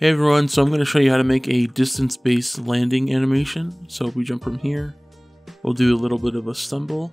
Hey everyone, so I'm going to show you how to make a distance-based landing animation. So if we jump from here, we'll do a little bit of a stumble.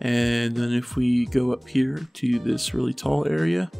And then if we go up here to this really tall area,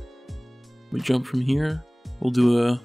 we jump from here, we'll do a,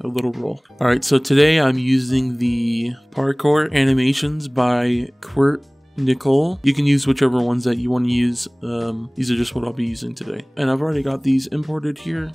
a little roll. Alright, so today I'm using the Parkour Animations by Quirt Nicole. You can use whichever ones that you want to use. Um, these are just what I'll be using today. And I've already got these imported here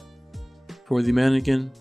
for the mannequin.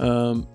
Um,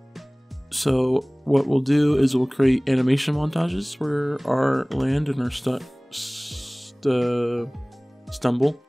so what we'll do is we'll create animation montages for our land and our stu st uh, stumble.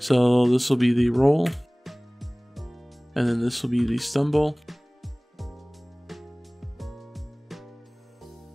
So this will be the roll, and then this will be the stumble.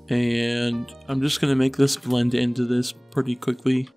And I'm just going to make this blend into this pretty quickly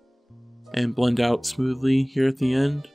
and blend out smoothly here at the end.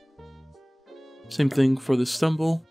Same thing for the stumble.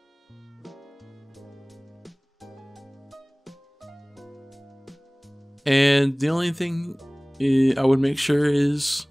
And the only thing eh, I would make sure is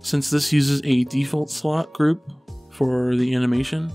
since this uses a default slot group for the animation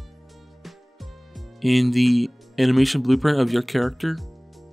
in the animation blueprint of your character,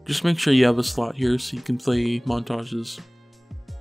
just make sure you have a slot here so you can play montages,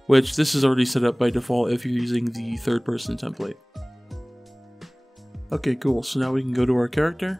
which this is already set up by default if you're using the third person template. Okay, cool. So now we can go to our character.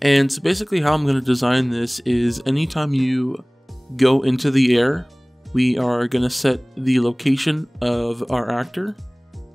And so basically how I'm going to design this is anytime you go into the air, we are going to set the location of our actor.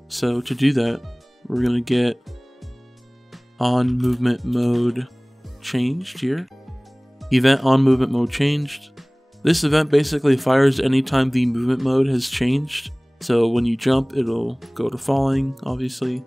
So to do that, we're going to get on movement mode changed here. Event on movement mode changed. This event basically fires anytime the movement mode has changed. So when you jump, it'll go to falling, obviously.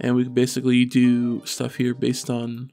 And we can basically do stuff here based on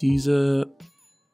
these uh,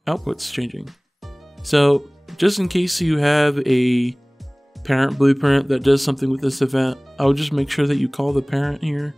outputs changing. So just in case you have a parent blueprint that does something with this event, I would just make sure that you call the parent here,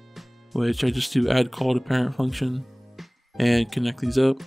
which I just do add call to parent function and connect these up.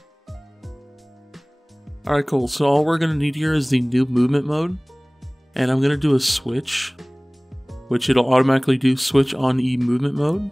Alright, cool. So all we're going to need here is the new movement mode. And I'm going to do a switch, which it'll automatically do switch on E movement mode.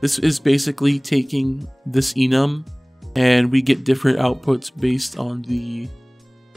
This is basically taking this enum and we get different outputs based on the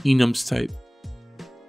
enums type.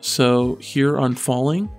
So here on falling,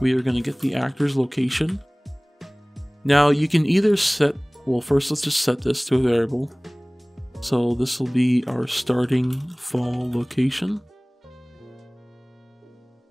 we are going to get the actor's location. Now you can either set, well first let's just set this to a variable. So this will be our starting fall location.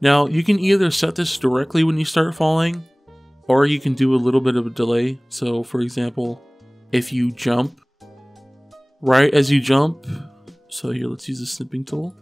Now you can either set this directly when you start falling, or you can do a little bit of a delay. So for example, if you jump, right as you jump, so here, let's use the snipping tool.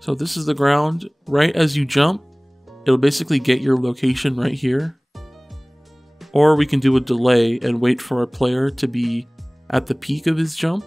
So this is the ground. Right as you jump, it'll basically get your location right here. Or we can do a delay and wait for our player to be at the peak of his jump,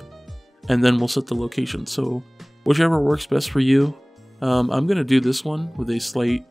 and then we'll set the location. So whichever works best for you. Um, I'm going to do this one with a slight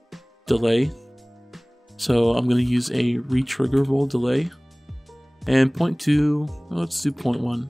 delay. So I'm going to use a retriggerable delay. And point two, let's do point one.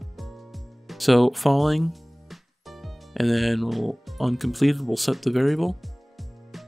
So falling, and then we'll uncompleted, we'll set the variable.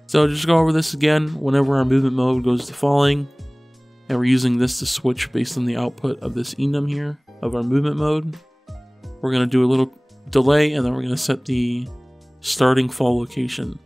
So just go over this again whenever our movement mode goes to falling, and we're using this to switch based on the output of this enum here of our movement mode. We're going to do a little delay, and then we're going to set the starting fall location.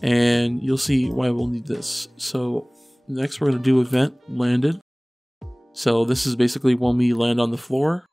And you'll see why we'll need this. So next we're to do event landed. So this is basically when we land on the floor.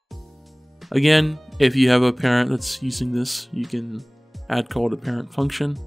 Again, if you have a parent that's using this, you can add call to parent function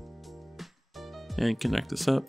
and connect this up.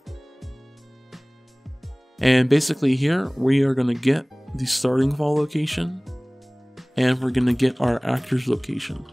And basically here, we are going to get the starting fall location and we're going to get our actor's location.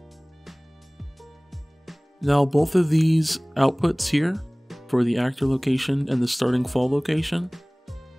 Now both of these outputs here for the actor location and the starting fall location,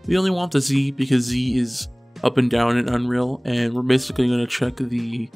we only want the Z because Z is up and down in Unreal, and we're basically going to check the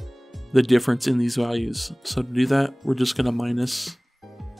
the difference in these values. So to do that, we're just going to minus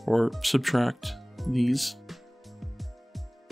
or subtract these.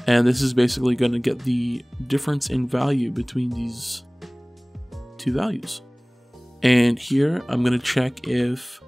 And this is basically going to get the difference in value between these two values. And here I'm going to check if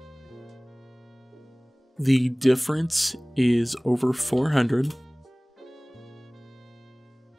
the difference is over 400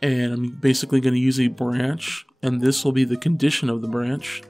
and I'm basically going to use a branch and this will be the condition of the branch.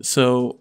So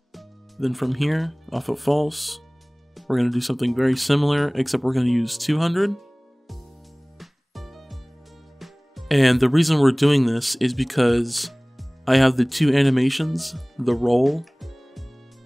then from here, off of false, we're going to do something very similar, except we're going to use 200. And the reason we're doing this is because I have the two animations, the roll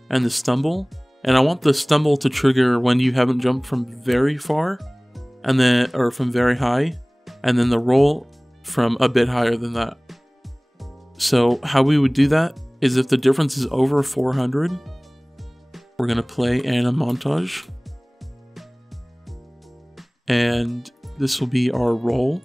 and the stumble. And I want the stumble to trigger when you haven't jumped from very far and then or from very high and then the roll from a bit higher than that. So how we would do that is if the difference is over 400, we're going to play anim montage. And this will be our roll.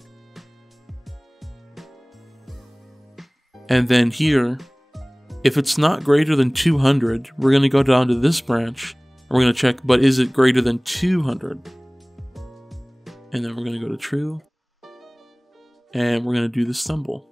And then here, if it's not greater than 200, we're going to go down to this branch. And we're going to check, but is it greater than 200? And then we're going to go to true. And we're going to do the stumble.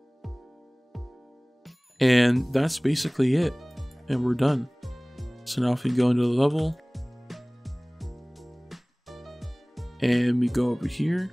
And that's basically it. And we're done. So now if we go into the level, and we go over here,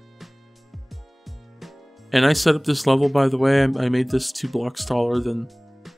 and I set up this level by the way, I made this two blocks taller than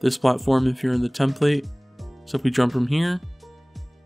this platform if you're in the template. So if we jump from here,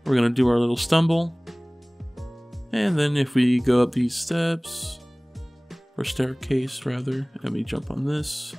we're gonna do our little stumble. And then if we go up these steps, or staircase rather, and we jump on this,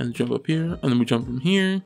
and jump up here, and then we jump from here,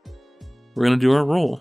we're gonna do our roll.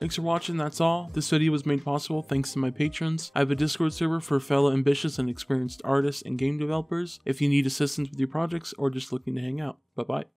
Thanks for watching, that's all. This video was made possible thanks to my patrons. I have a Discord server for fellow ambitious and experienced artists and game developers if you need assistance with your projects or just looking to hang out. Bye bye.